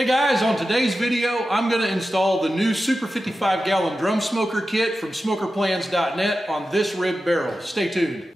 Hey guys, on today's video, I'm gonna install the new Super 55 gallon drum smoker kit from smokerplans.net on this rib barrel. Stay tuned.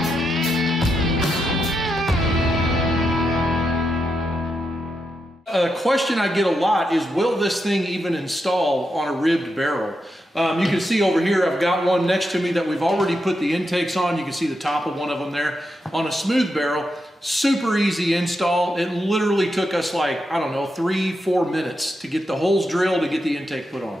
A question I get a lot is, will this thing even install on a ribbed barrel? Um, you can see over here, I've got one next to me that we've already put the intakes on. You can see the top of one of them there. On a smooth barrel, super easy install. It literally took us like, I don't know, three, four minutes to get the holes drilled to get the intake put on.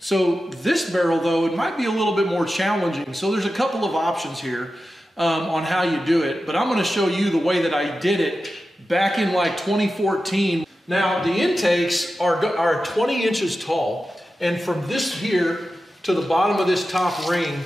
So this barrel though, it might be a little bit more challenging. So there's a couple of options here um, on how you do it, but I'm gonna show you the way that I did it back in like 2014. Now the intakes are, are 20 inches tall and from this here to the bottom of this top ring,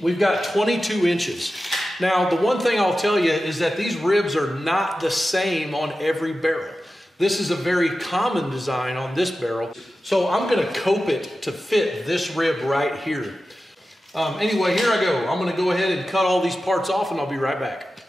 we've got 22 inches. Now, the one thing I'll tell you is that these ribs are not the same on every barrel. This is a very common design on this barrel. So I'm gonna cope it to fit this rib right here. Um, anyway, here I go. I'm gonna go ahead and cut all these parts off and I'll be right back.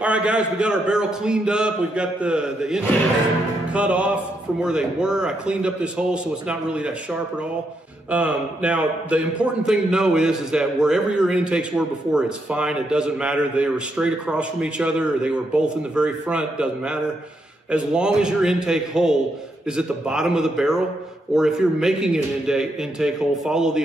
All right, guys, we got our barrel cleaned up. We've got the, the intakes cut off from where they were. I cleaned up this hole so it's not really that sharp at all. Um, now, the important thing to know is, is that wherever your intakes were before, it's fine. It doesn't matter. They were straight across from each other or they were both in the very front, doesn't matter. As long as your intake hole is at the bottom of the barrel, or if you're making an intake, intake hole, follow the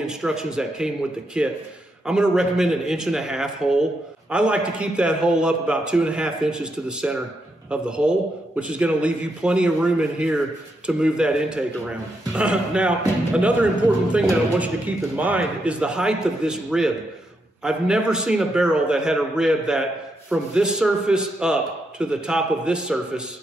instructions that came with the kit. I'm gonna recommend an inch and a half hole. I like to keep that hole up about two and a half inches to the center of the hole, which is gonna leave you plenty of room in here to move that intake around. now, another important thing that I want you to keep in mind is the height of this rib. I've never seen a barrel that had a rib that from this surface up to the top of this surface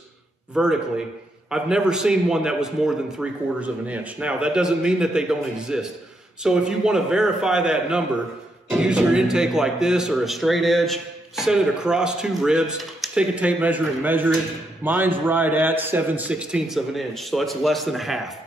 vertically, I've never seen one that was more than three quarters of an inch. Now, that doesn't mean that they don't exist. So if you wanna verify that number, use your intake like this or a straight edge, set it across two ribs, take a tape measure and measure it. Mine's right at 7 16ths of an inch, so it's less than a half.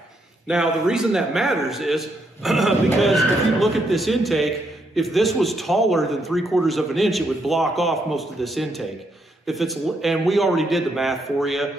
Now, the reason that matters is because if you look at this intake, if this was taller than three quarters of an inch, it would block off most of this intake. If it's, and we already did the math for you,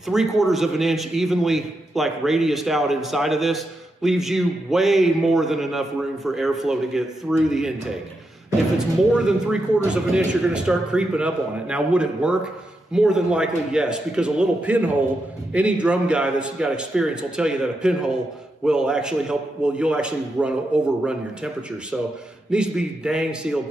three quarters of an inch evenly like radiused out inside of this leaves you way more than enough room for airflow to get through the intake. If it's more than three quarters of an inch, you're gonna start creeping up on it. Now, would it work? More than likely, yes, because a little pinhole, any drum guy that's got experience will tell you that a pinhole will actually help, well, you'll actually run overrun your temperature. So it needs to be dang sealed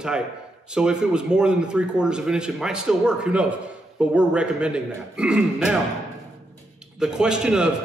tight. So if it was more than the three quarters of an inch, it might still work, who knows? But we're recommending that. now, the question of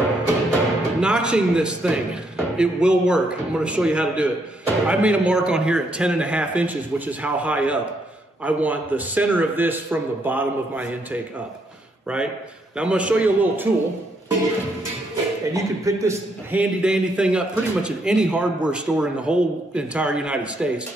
notching this thing, it will work. I'm gonna show you how to do it. I made a mark on here at 10 and a half inches, which is how high up. I want the center of this from the bottom of my intake up, right? Now I'm gonna show you a little tool, and you can pick this handy dandy thing up pretty much at any hardware store in the whole entire United States.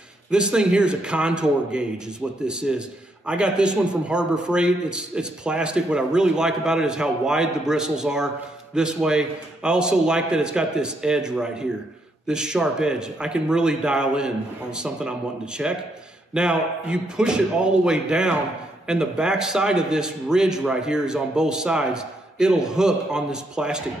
This thing here is a contour gauge is what this is. I got this one from Harbor Freight. It's, it's plastic. What I really like about it is how wide the bristles are this way. I also like that it's got this edge right here, this sharp edge. I can really dial in on something I'm wanting to check. Now, you push it all the way down, and the back side of this ridge right here is on both sides. It'll hook on this plastic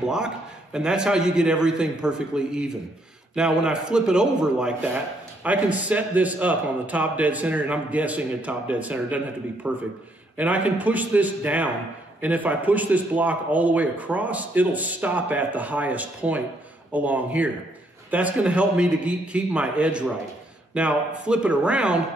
block, and that's how you get everything perfectly even. Now, when I flip it over like that, I can set this up on the top dead center, and I'm guessing at top dead center. It doesn't have to be perfect. And I can push this down, and if I push this block all the way across, it'll stop at the highest point along here. That's gonna help me to keep my edge right. Now, flip it around,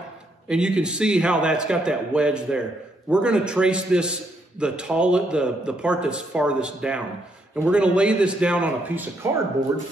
and you can see how that's got that wedge there. We're gonna trace this, the tall, the, the part that's farthest down. And we're gonna lay this down on a piece of cardboard.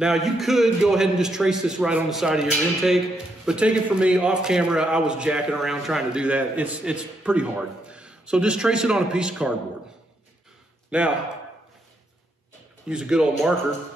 Now you could go ahead and just trace this right on the side of your intake, but take it from me, off camera, I was jacking around trying to do that. It's, it's pretty hard. So just trace it on a piece of cardboard. Now, use a good old marker,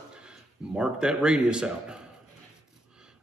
mark that radius out.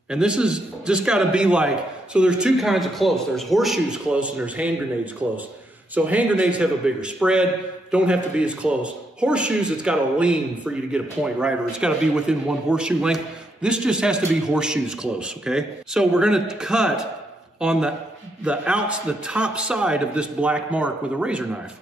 And this is just got to be like, so there's two kinds of close. There's horseshoes close and there's hand grenades close. So hand grenades have a bigger spread, don't have to be as close. Horseshoes, it's got to lean for you to get a point, right? Or it's got to be within one horseshoe length. This just has to be horseshoes close, okay? So we're gonna cut on the the outs, the top side of this black mark with a razor knife.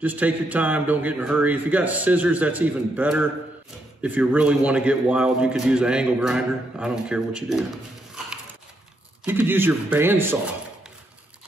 Just take your time, don't get in a hurry. If you got scissors, that's even better. If you really want to get wild, you could use an angle grinder. I don't care what you do. You could use your bandsaw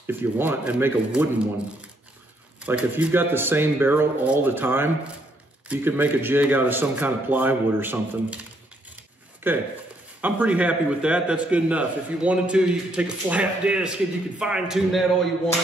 if you want and make a wooden one. Like if you've got the same barrel all the time, you could make a jig out of some kind of plywood or something. Okay, I'm pretty happy with that. That's good enough. If you wanted to, you could take a flap disc and you can fine tune that all you want.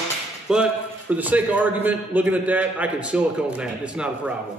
But for the sake of argument, looking at that, I can silicone that. It's not a problem.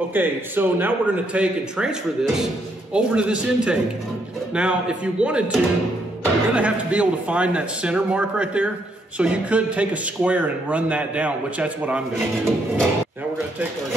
Okay, so now we're gonna take and transfer this over to this intake. Now, if you wanted to, you're gonna have to be able to find that center mark right there. So you could take a square and run that down, which that's what I'm gonna do. Now we're gonna take our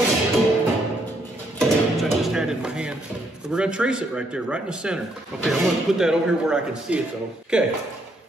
which I just had in my hand. And we're gonna trace it right there, right in the center. Okay, I'm gonna put that over here where I can see it though. Okay,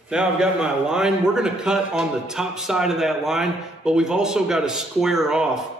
now I've got my line. We're gonna cut on the top side of that line, but we've also got to square off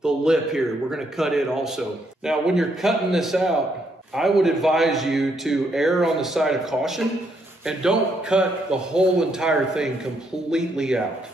the lip here. We're gonna cut it also. Now, when you're cutting this out, I would advise you to err on the side of caution and don't cut the whole entire thing completely out.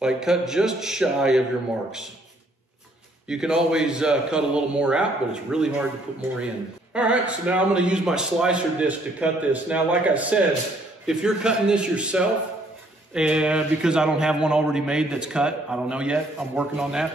Like cut just shy of your marks. You can always uh, cut a little more out, but it's really hard to put more in. All right, so now I'm gonna use my slicer disc to cut this. Now, like I said, if you're cutting this yourself, and because I don't have one already made that's cut, I don't know yet, I'm working on that.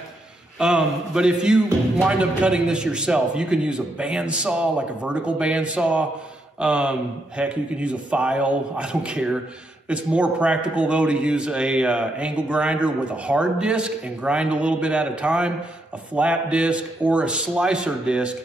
Um, but if you wind up cutting this yourself, you can use a bandsaw, like a vertical bandsaw. Um, heck, you can use a file, I don't care. It's more practical though to use a uh, angle grinder with a hard disc and grind a little bit at a time, a flap disc or a slicer disc.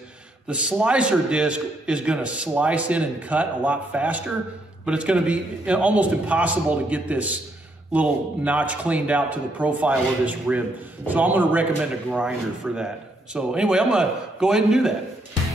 The slicer disc is gonna slice in and cut a lot faster, but it's gonna be almost impossible to get this little notch cleaned out to the profile of this rib. So I'm gonna recommend a grinder for that. So anyway, I'm gonna go ahead and do that.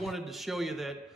Wanted to show you that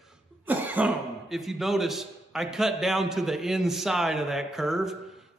if you notice, I cut down to the inside of that curve,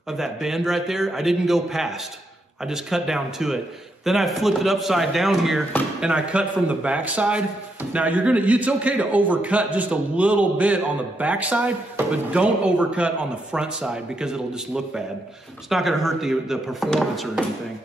of that bend right there. I didn't go past. I just cut down to it. Then I flipped it upside down here and I cut from the backside. Now you're gonna, it's okay to overcut just a little bit on the backside, but don't overcut on the front side because it'll just look bad. It's not gonna hurt the, the performance or anything.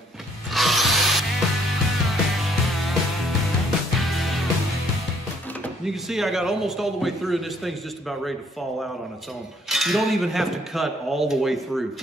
You can see I got almost all the way through and this thing's just about ready to fall out on its own. You don't even have to cut all the way through,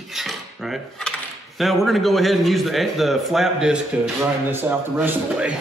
right? Now we're gonna go ahead and use the, the flap disc to grind this out the rest of the way.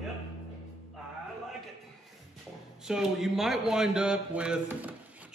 Yep, I like it. So you might wind up with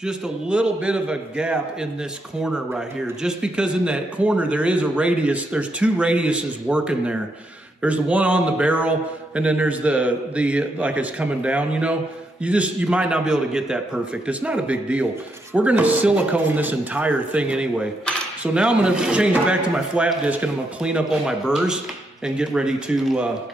just a little bit of a gap in this corner right here. Just because in that corner there is a radius, there's two radiuses working there. There's the one on the barrel and then there's the, the like it's coming down, you know. You just, you might not be able to get that perfect. It's not a big deal. We're gonna silicone this entire thing anyway. So now I'm gonna change back to my flap disc and I'm gonna clean up all my burrs and get ready to uh,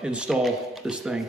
install this thing.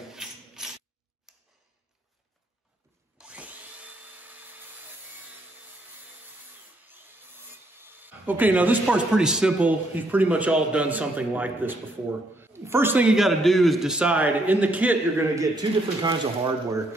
Okay, now this part's pretty simple. You've pretty much all done something like this before. First thing you gotta do is decide, in the kit, you're gonna get two different kinds of hardware.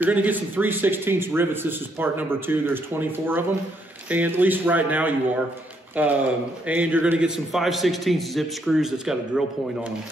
You're gonna get some 3 16 rivets. This is part number two. There's 24 of them. And at least right now you are. Um, and you're gonna get some 5 16 zip screws that's got a drill point on them.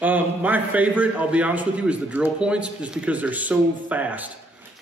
Um, my favorite, I'll be honest with you, is the drill points, just because they're so fast.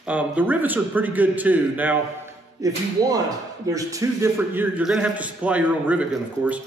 Um, the rivets are pretty good too. Now, if you want, there's two different, you're, you're gonna have to supply your own rivet gun, of course.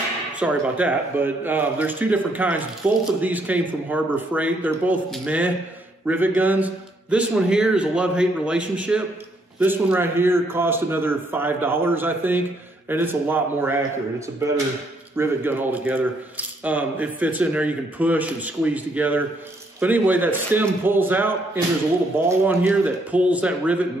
Sorry about that, but uh, there's two different kinds. Both of these came from Harbor Freight. They're both meh rivet guns. This one here is a love-hate relationship. This one right here cost another $5, I think, and it's a lot more accurate. It's a better rivet gun altogether. Um, it fits in there, you can push and squeeze together. But anyway, that stem pulls out and there's a little ball on here that pulls that rivet and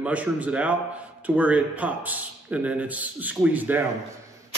mushrooms it out to where it pops and then it's squeezed down.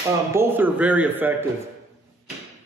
Um, both are very effective.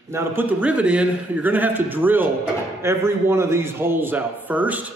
Now to put the rivet in, you're gonna have to drill every one of these holes out first,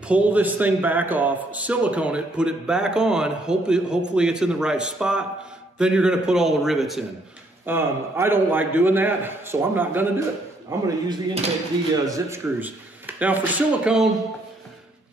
pull this thing back off, silicone it, put it back on, hopefully, hopefully it's in the right spot, then you're gonna put all the rivets in. Um, I don't like doing that, so I'm not gonna do it. I'm gonna use the intake, the uh, zip screws. Now for silicone,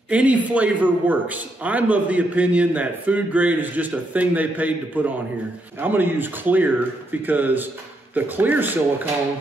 any flavor works. I'm of the opinion that food grade is just a thing they paid to put on here. I'm gonna use clear because the clear silicone,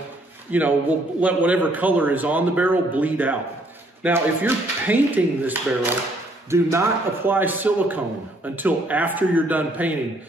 you know, will let whatever color is on the barrel bleed out. Now, if you're painting this barrel, do not apply silicone until after you're done painting.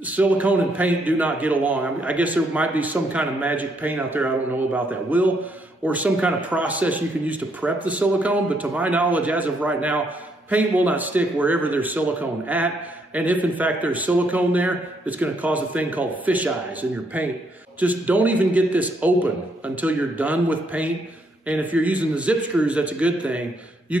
Silicone and paint do not get along. I, mean, I guess there might be some kind of magic paint out there I don't know about that will, or some kind of process you can use to prep the silicone, but to my knowledge, as of right now, paint will not stick wherever there's silicone at. And if in fact there's silicone there, it's gonna cause a thing called fish eyes in your paint just don't even get this open until you're done with paint. And if you're using the zip screws, that's a good thing. You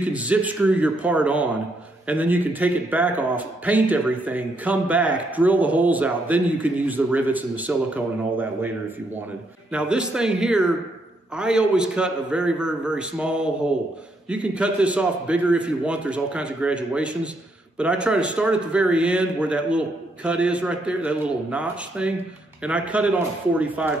can zip screw your part on and then you can take it back off, paint everything, come back, drill the holes out. Then you can use the rivets and the silicone and all that later if you wanted. Now this thing here, I always cut a very, very, very small hole. You can cut this off bigger if you want. There's all kinds of graduations. But I try to start at the very end where that little cut is right there, that little notch thing and I cut it on a 45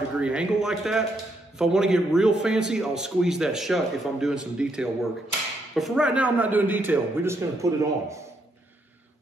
degree angle like that. If I wanna get real fancy, I'll squeeze that shut if I'm doing some detail work. But for right now, I'm not doing detail. We're just gonna put it on.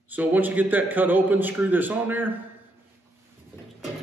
So once you get that cut open, screw this on there.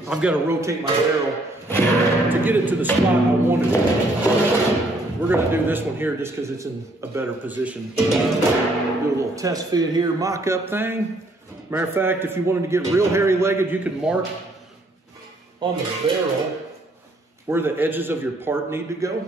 I've gotta rotate my barrel to get it to the spot I wanted it. We're gonna do this one here just because it's in a better position. Do a little test fit here, mock-up thing. Matter of fact, if you wanted to get real hairy-legged, you could mark on the barrel where the edges of your part need to go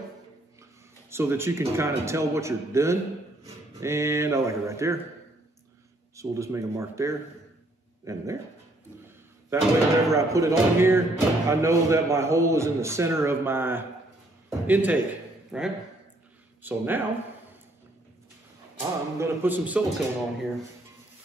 so that you can kind of tell what you're doing. And I like it right there. So we'll just make a mark there and there. That way, whenever I put it on here, I know that my hole is in the center of my intake, right? So now, I'm gonna put some silicone on here.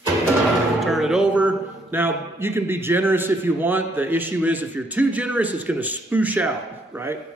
Turn it over, now, you can be generous if you want. The issue is if you're too generous, it's going to spoosh out, right?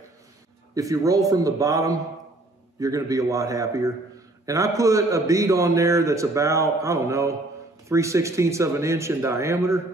If you roll from the bottom, you're going to be a lot happier. And I put a bead on there that's about, I don't know, 3 16ths of an inch in diameter.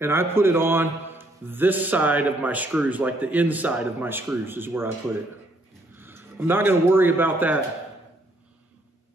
And I put it on this side of my screws, like the inside of my screws is where I put it. I'm not going to worry about that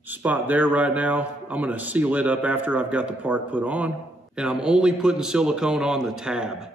spot there right now. I'm going to seal it up after I've got the part put on and I'm only putting silicone on the tab.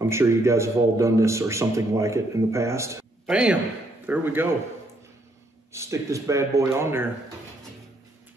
I'm sure you guys have all done this or something like it in the past. Bam, there we go. Stick this bad boy on there.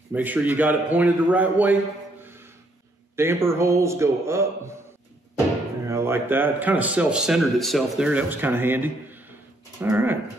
Make sure you got it pointed the right way. Damper holes go up. Yeah, I like that. Kind of self-centered itself there. That was kind of handy. All right.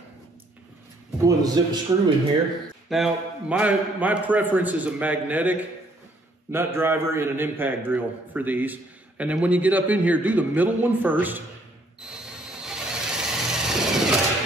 Go ahead and zip a screw in here. Now, my, my preference is a magnetic nut driver and an impact drill for these. And then when you get up in here, do the middle one first.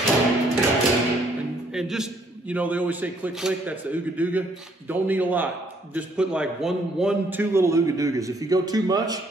And, and just, you know, they always say click, click, that's the ooga dooga. Don't need a lot. Just put like one, one, two little ooga doogas. If you go too much,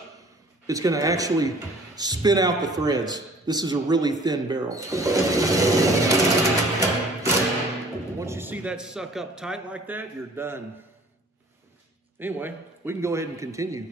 it's gonna actually spit out the threads. This is a really thin barrel. Once you see that suck up tight like that, you're done. Anyway, we can go ahead and continue.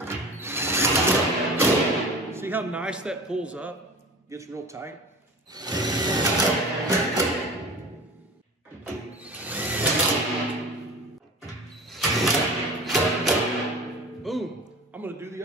See how nice that pulls up? Gets real tight.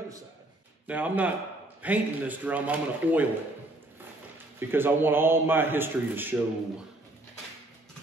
Other side. Now, I'm not painting this drum. I'm going to oil it because I want all my history to show.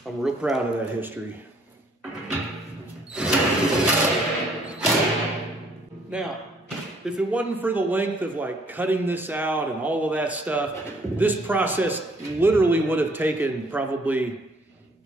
I'm real proud of that history. Now, if it wasn't for the length of like cutting this out and all of that stuff, this process literally would have taken probably,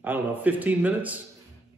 I don't know, 15 minutes,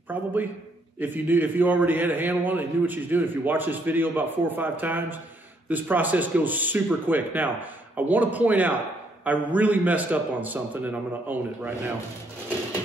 probably. If you knew, if you already had a handle on it and knew what you was doing, if you watch this video about four or five times, this process goes super quick. Now, I want to point out, I really messed up on something and I'm going to own it right now.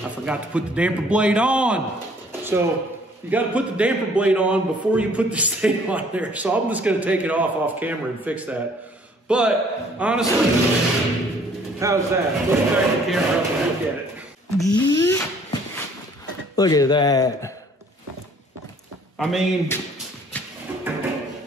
I forgot to put the damper blade on. So you got to put the damper blade on before you put this thing on there. So I'm just going to take it off off camera and fix that. But honestly, how's that? Look back the camera up and look at it. Look at that. I mean,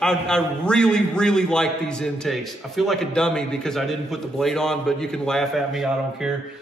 I, I, really, really like these intakes. I feel like a dummy because I didn't put the blade on, but you can laugh at me, I don't care.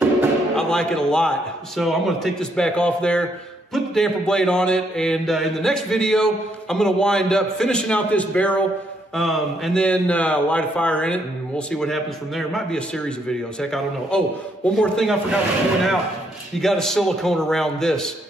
I like it a lot. So I'm gonna take this back off there, put the damper blade on it, and uh, in the next video, I'm gonna wind up finishing out this barrel, um, and then uh, light a fire in it, and we'll see what happens from there. It might be a series of videos, heck, I don't know. Oh, one more thing I forgot to point out. You got a silicone around this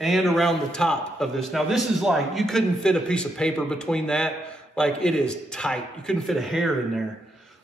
and around the top of this. Now this is like, you couldn't fit a piece of paper between that. Like it is tight. You couldn't fit a hair in there,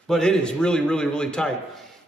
but it is really, really, really tight.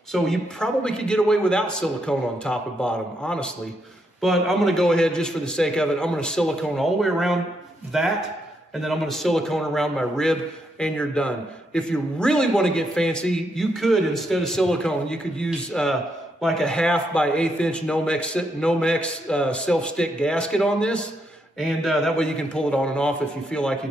So you probably could get away without silicone on top and bottom, honestly. But I'm gonna go ahead just for the sake of it. I'm gonna silicone all the way around that, and then I'm gonna silicone around my rib, and you're done. If you really wanna get fancy, you could, instead of silicone, you could use uh, like a half by eighth inch Nomex, Nomex uh, self-stick gasket on this. And uh, that way you can pull it on and off if you feel like you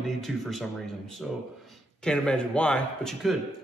need to for some reason. So can't imagine why, but you could.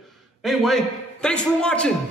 Anyway, thanks for watching.